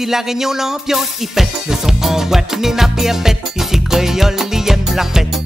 Ici la réunion, l'ambiance, il pète. Le son en boîte, Nena pète. Ici créole, il aime la fête.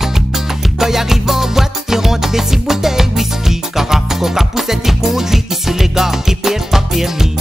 Quand il arrive en boîte, il rentre des six bouteilles whisky. Carafe, coca, poussette, il conduit. Ici les gars, ils payent pas permis.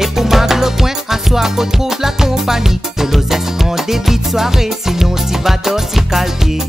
Et pour marquer le point, à soir, retrouve la compagnie. De l'osesse en débit de soirée, sinon t'y vas si calvier.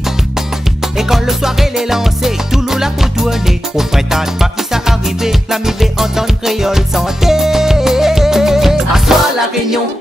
Et quand le soir est lancé, tout l'eau la pour tourner. Au printemps, pas il s'est arrivé, l'ami veut entendre créole santé.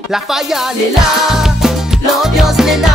La faille est là, l'ambiance n'est là,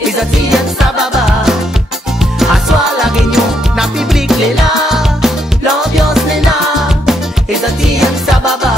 et ça tient sa baba. À la réunion, la public est là, l'ambiance n'est là, et ça tient sa baba.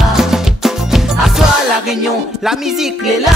À la réunion, la musique est là,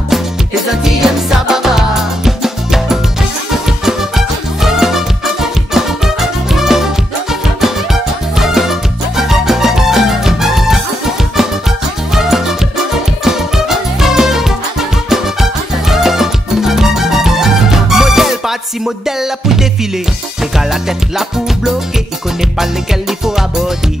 Si modèle pour défiler, les gars la tête là pour bloquer, il connaît pas lesquels il faut aborder.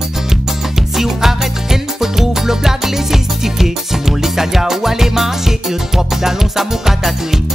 Si ou arrête en, faut trouver le blague les justifier. Sinon les sadia ou aller marcher, et propre dans sa moukatatouille.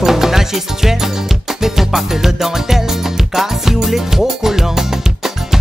Faut une gestuelle, mais faut pas faire le dentelle. Car si ou les trop collant,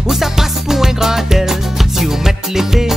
ou ça passe pour un grand tel. Si vous mettez l'effet,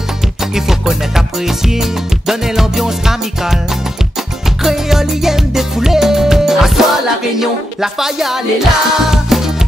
il faut connaître, apprécier, donner l'ambiance amicale. La réunion, la faille est là,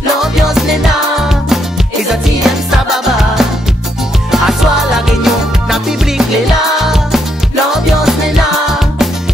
l'ambiance n'est là, et ça aiment sa baba. À la réunion, la public est là, l'ambiance est là,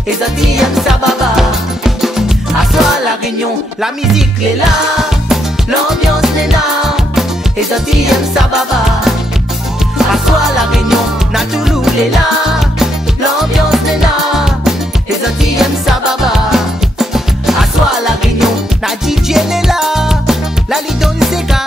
et ça aime sa baba. À la réunion, la musique est là, l'ambiance est là, et ça aime sa baba. À la réunion, na Toulou est là, na DJ est là, la lidon sega,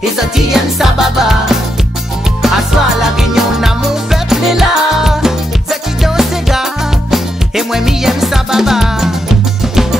et ça aime sa baba. À soi la réunion, na mon peuple là, Zaki ses gars, et moi mi aime sa baba.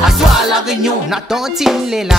À soi la réunion, na tontine.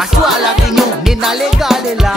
À soi la réunion, nena légal est là.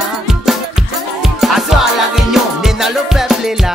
À soi la réunion, nena le peuple.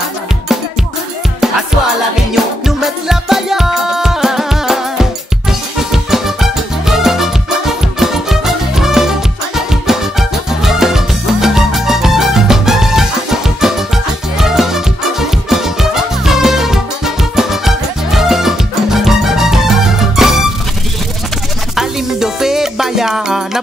À soi la réunion, nous mettre la paillade.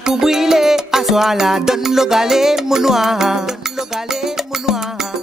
Baya na pou brûler à soi la donne le galet mounoir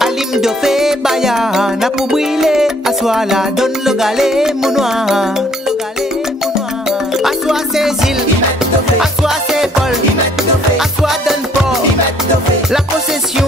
Alim do fe baya na pou brûler à soi la donne le galet mounoir À soi c'est Gilles, à soi c'est Paul, à soi donne Paul, la possession